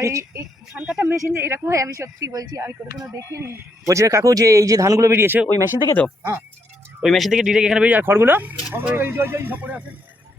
আর এই এই ধান কাটা মেশিন যে এরকম হয় আমি সত্যি বলছি আমি কোনো কোনো দেখিনি। বলছি কাকু যে এই যে ধানগুলো বেরিয়েছে ওই মেশিন থেকে তো? হ্যাঁ। ওই মেশিন থেকে ডিরেক্ট এখানে বেরিয়ে আর খড়গুলো।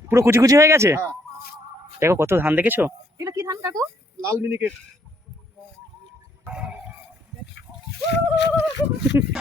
পুরো কুচি কুচি হয়ে গেছে? হ্যাঁ, দেখো কত ধান দেখেছ? এগুলো কি ধান কাকু? লাল মিনিকেট।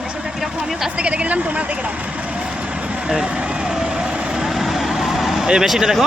মেশিনটা কীরকম? আমিও কাছ থেকে দেখে নিলাম তোমরা দেখে নাও। এই মেশিনটা দেখো।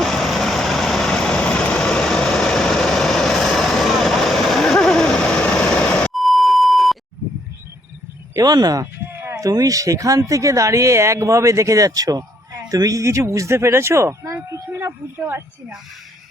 এবার না হ্যাঁ, তুমি সেখান থেকে দাঁড়িয়ে একভাবে দেখে যাচ্ছ। হ্যাঁ। তুমি কি কিছু বুঝতে পেরেছ? না কিছুই না বুঝতে পারছি না।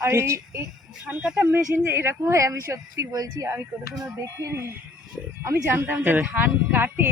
আর এই ধান কাটা মেশিন যে এরকম হয় আমি সত্যি বলছি আমি কোনো কোনো দেখিনি। আমি জানতাম যে হ্যাঁ। ধান কাটে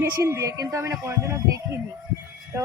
মেশিন দিয়ে কিন্তু আমি না কোনোদিনও দেখিনি। তো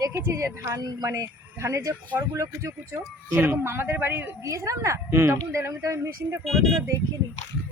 দেখেছি যে ধান মানে ধানের যে খড়গুলো কুচো কুচো সেরকম মামাদের বাড়ি গিয়েছিলাম না তখন দেখলাম কিন্তু আমি মেশিনটা কোনোদিনও দেখিনি।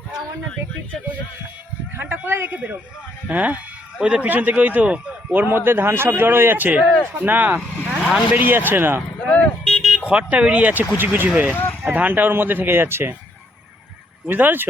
আর আমার না দেখতে ইচ্ছা করছে ধানটা কোথায় রেখে বেরোবো? হ্যাঁ? ওই তো পিছন থেকে ওই তো ওর মধ্যে ধান সব জড়ো হয়ে যাচ্ছে। না ধান বেরিয়ে যাচ্ছে না। খড়টা বেরিয়ে যাচ্ছে কুচি কুচি হয়ে আর ধানটা ওর মধ্যে থেকে যাচ্ছে। বুঝতে পারছ?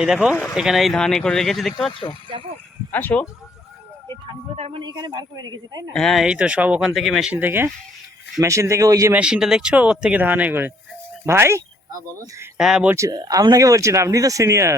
এই দেখো এখানে এই ধান এ করে রেখেছে দেখতে পাচ্ছো? আসো। মানে হ্যাঁ এই তো সব ওখান থেকে মেশিন থেকে। মেশিন থেকে ওই যে মেশিনটা দেখছ ওর থেকে ধান এ করে। ভাই? হ্যাঁ হ্যাঁ বলছি আপনাকে বলছি না আপনি তো সিনিয়র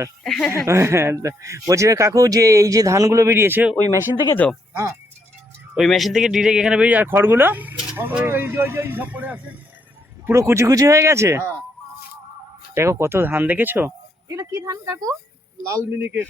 বলছি না কাকু যে এই যে ধানগুলো বেরিয়েছে ওই মেশিন থেকে তো? হ্যাঁ। ওই মেশিন থেকে ডিরেক্ট এখানে বেরিয়ে আর খড়গুলো। পুরো কুচি কুচি হয়ে গেছে? হ্যাঁ, দেখো কত ধান দেখেছ? এগুলো কি ধান কাকু? লাল মিনিকেট।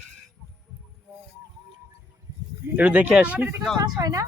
একটু দেখে আসি। আমাদের এদিকে চাষ হয় না?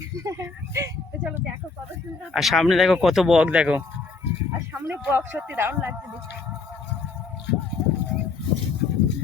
তো চলো দেখো কত সুন্দর আর সামনে দেখো কত বক দেখো। আর সামনে বক সত্যি দারুণ লাগছে দেখতে।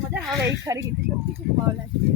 মজা হবে এই খাড়ি কিন্তু সত্যি খুব ভালো লাগছে।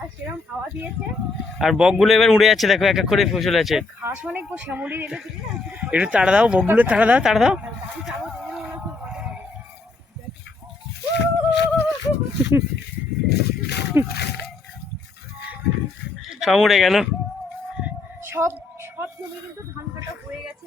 আর সেরকম হাওয়া দিয়েছে। আর বকগুলো এবার উড়ে যাচ্ছে দেখো এক এক করে ফসল আছে। ঘাস অনেক শ্যামলি রেখেছিলি না একটু তাড়া দাও বকগুলো তাড়া দাও তাড়া দাও। সব উড়ে গেল। সব সব জমি কিন্তু ধান কাটা হয়ে গেছে।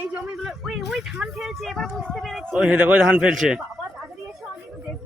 এই জমিগুলো ওই ওই ধান ফেলছে এবার বুঝতে পেরেছি। ওই দেখো ওই ধান ফেলছে। বাবা তাড়াতাড়ি এসো আমি তো দেখব।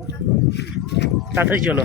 তাড়াতাড়ি চলো।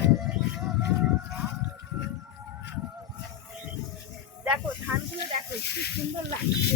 দেখো ধানগুলো দেখো কি সুন্দর লাগছে।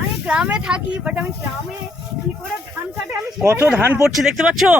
আমি গ্রামে থাকি বাট আমি গ্রামে কি করে ধান কাটে আমি কত ধান পড়ছে দেখতে পাচ্ছো?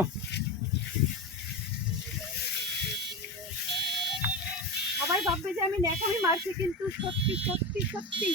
সবাই ভাববে যে আমি ন্যাকামি মারছি কিন্তু সত্যি সত্যি সত্যি।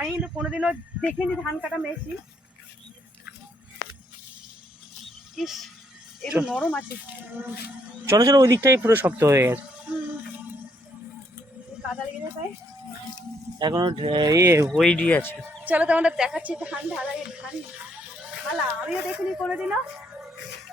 আমি কিন্তু কোনোদিনও দেখিনি ধান কাটা মেশিন। ইস একটু নরম আছে। চলো চলো ওই দিকটাই পুরো শক্ত হয়ে গেছে। কাদা লেগে যায় তাই। এখনও ইয়ে ওয়েডি আছে। চলো তোমাদের দেখাচ্ছি ধান ঢালা ধান। ঢালা আমিও দেখিনি কোনোদিনও।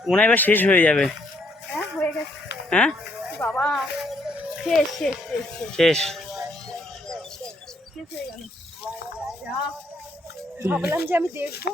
মনে এবার শেষ হয়ে যাবে। হ্যাঁ হয়ে গেছে। হ্যাঁ? বাবা শেষ শেষ শেষ। শেষ। শেষ হয়ে গেল। ভাবলাম যে আমি দেখব।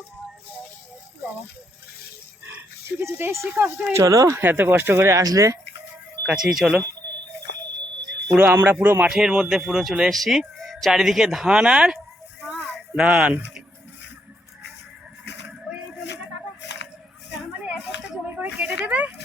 ছুটে ছুটে এসে কষ্ট চলো এত কষ্ট করে আসলে কাছেই চলো। পুরো আমরা পুরো মাঠের মধ্যে পুরো চলে এসেছি। চারিদিকে ধান আর ধান। মানে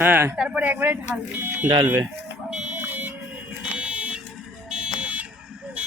হ্যাঁ। তারপরে একবারে ঢালবে। ডালবে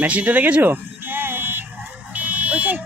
মেশিনটা দেখেছ? ওইটাই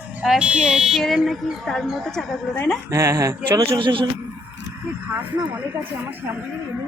কে- কেরেন নাকি তার মতো চাকাগুলো তাই না? হ্যাঁ হ্যাঁ। চলো চলো চলো চলো। ঘাস না অনেক আছে আমার শ্যামলি এমনি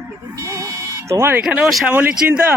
তোমার এখানেও শ্যামলির চিন্তা?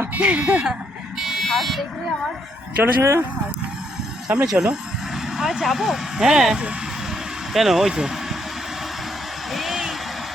ঘাস দেখলে আমার চলো চলো। সামনে চলো। আর যাব? হ্যাঁ। কেন? ওই তো।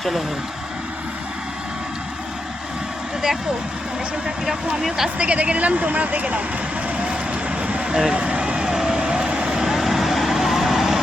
চলো হ্যাঁ। তো দেখো মেশিনটা কীরকম আমিও কাছ থেকে দেখে নিলাম তোমরাও দেখে নাও।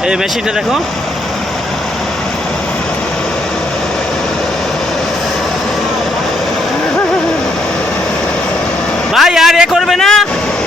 এই মেশিনটা দেখো। ভাই আর এ করবে না।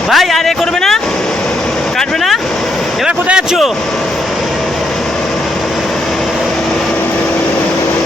ভাই আর এ করবে না। কাটবে না। এবার কোথায় যাচ্ছ?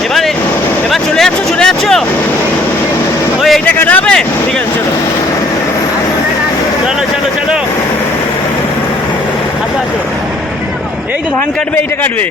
এবার এবার চলে যাচ্ছ চলে যাচ্ছ? ওই এইটা কাটা হবে? ঠিক আছে, চলো চলো চলো আচ্ছা আচ্ছা এই তো ধান কাটবে এইটা কাটবে।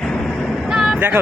দেখো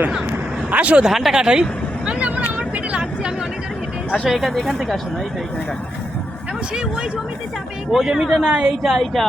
আসো ধানটা কাটাই আমি না আমার পেটে লাগছে আমি অনেক জোরে হেঁটে আসো এখান এখান থেকে আসো না এইটা এখানে কাটো। সেই ওই জমিতে যাবে ও জমিটা না এইটা এইটা।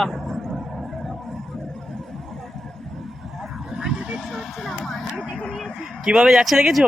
কীভাবে যাচ্ছে দেখেছ?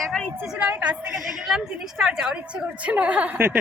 দেখার ইচ্ছে ছিল আমি কাছ থেকে দেখে দেখলাম জিনিসটা আর যাওয়ার ইচ্ছে করছে না।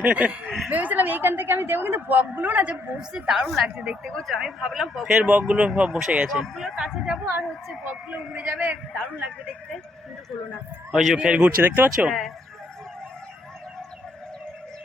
ভেবেছিলাম এইখান থেকে আমি দেবো কিন্তু বকগুলো না যে বসছে দারুণ লাগছে দেখতে করছ আমি ভাবলাম বক ফের বকগুলো সব বসে গেছে। বকগুলোর কাছে যাব আর হচ্ছে বকগুলো উড়ে যাবে দারুণ লাগবে দেখতে কিন্তু হলো না। ওই যে ফের ঘুরছে দেখতে পাচ্ছো? হ্যাঁ।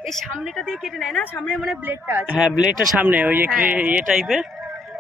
এই সামনেটা দিয়ে কেটে নেয় না? সামনে মানে ব্লেডটা আছে। হ্যাঁ ব্লেডটা সামনে ওই যে হ্যাঁ। ইয়ে টাইপের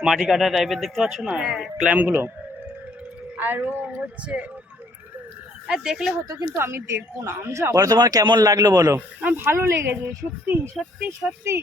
মাটি কাটা টাইপের দেখতে পাচ্ছ না। ক্ল্যাম্পগুলো আর ও হচ্ছে দেখলে হতো কিন্তু আমি দেখব না। আমি পরে তোমার কেমন লাগল বলো? ভালো লেগেছে সত্যি সত্যি সত্যি।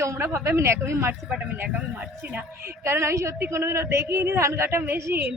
তোমরা ভাবে আমি ন্যাকামি মারছি বাট আমি ন্যাকামি মারছি না। কারণ আমি সত্যি কোনোদিনও দেখিনি ধান কাটা মেশিন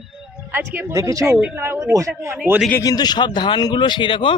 আজকে দেখেছ? ওদিকে কিন্তু সব ধানগুলো সেই দেখো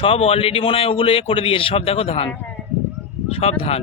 সব অলরেডি মনে হয় ওগুলো এ করে দিয়েছে সব দেখো ধান। হ্যাঁ, হ্যাঁ। সব ধান।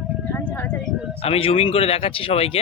আমি জুমিং করে দেখাচ্ছি সবাইকে।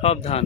সব ধান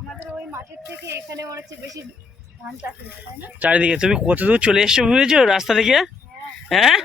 আমাদের ওই মাঠের থেকে এখানে মনে হচ্ছে বেশি ধান চাষ তাই না? চারিদিকে। তুমি কত দূর চলে এসছো ভেবেছো রাস্তা থেকে? হ্যাঁ।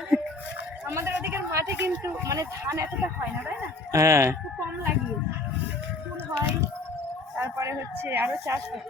আমাদের ওদিকের মাঠে কিন্তু মানে ধান এতটা হয় না তাই না? হ্যাঁ। খুব কম লাগিয়ে ফুল হয় তারপরে হচ্ছে আরও চাষ হয়।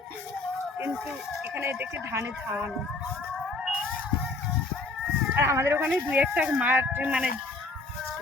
কিন্তু এখানে দেখছি ধানে ধান। আর আমাদের ওখানে দুই একটা মাঠ মানে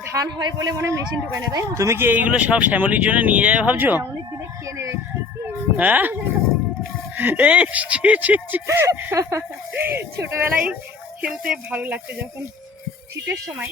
ধান হয় বলে মনে মেশিন ঢুকায় না তাই তুমি কি এইগুলো সব শ্যামলির জন্য নিয়ে যাবে ভাবছ? অনেক দিনে কে নেবে হ্যাঁ। ছোটবেলায় খেলতে ভালো লাগতো যখন শীতের সময়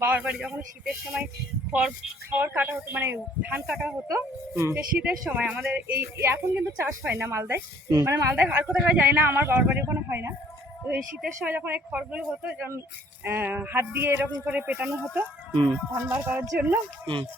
বাবার বাড়ি যখন শীতের সময় খড় খাওয়ার কাটা হতো মানে ধান কাটা হতো সে শীতের সময় আমাদের এই এখন কিন্তু চাষ হয় না মালদায়। মানে মালদায় আর কোথায় হয় জানি না আমার বাবার বাড়ি ওখানে হয় না। তো এই শীতের সময় যখন এই খড়গুলো হতো যখন আহ, হাত দিয়ে এরকম করে পেটানো হতো ধান বার করার জন্য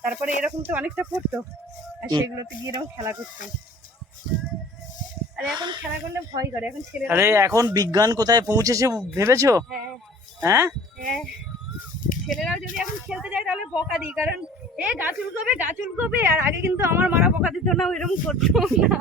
তারপরে এরকম তো অনেকটা পড়তো আর সেগুলোতে গিয়ে এরকম খেলা করতাম। আর এখন খেলা করলে ভয় করে এখন ছেলে আরে এখন বিজ্ঞান কোথায় পৌঁছেছে ভেবেছো? হ্যাঁ। হ্যাঁ? হ্যাঁ। ছেলেরাও যদি এখন খেলতে যায় তাহলে বকা দিই কারণ এ গাছ উলকবে গাছ উলকবে আর আগে কিন্তু আমার মারা বকা দিত না ওইরকম করতো না।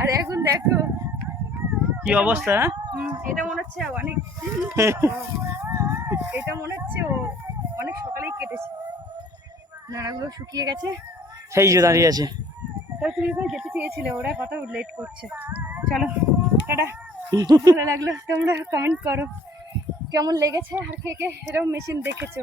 আর এখন দেখো। কি অবস্থা হ্যাঁ? এটা মনে হচ্ছে অনেক এটা মনে হচ্ছে ও অনেক সকালেই কেটেছে। নাড়াগুলো শুকিয়ে গেছে। সেই যে দাঁড়িয়ে আছে। তাহলে তুমি ওখানে যেতে চেয়েছিলে ওরা কত লেট করছে। চলো টাটা। ভালো লাগল তোমরা কমেন্ট করো। কেমন লেগেছে? আর কে কে? এরকম মেশিন দেখেছ?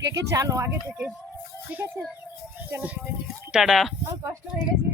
কে কে জানো আগে থেকে? ঠিক আছে? চলো। টাটা। আমার কষ্ট হয়ে গেছে।